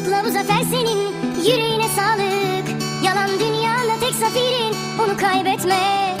Kutla bu zafer senin. Yüreğine sağlık. Yalan dünyanda tek zaferin Onu kaybetme,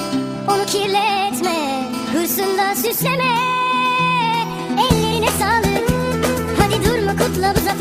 onu kirletme. Hırsında süsleme. Ellerine sağlık. Hadi durma kutla bu zafer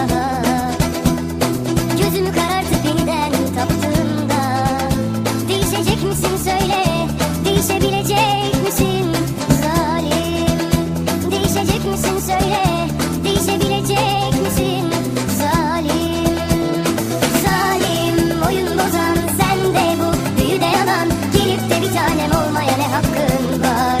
Gitmeme hakkın var.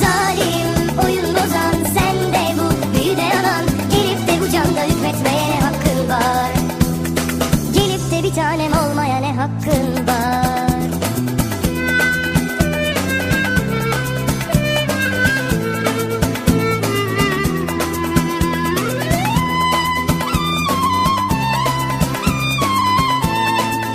Zalim oyun bozan Sen bu büyüde yalan Gelip de bu canda hükmetmeye ne hakkın var? Gelip de bir tanem olmaya hakkın var?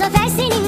Sono persi in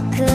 く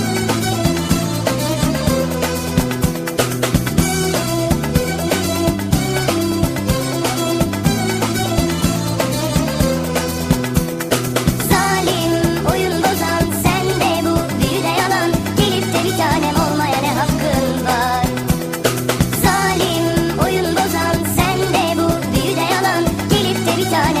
Solo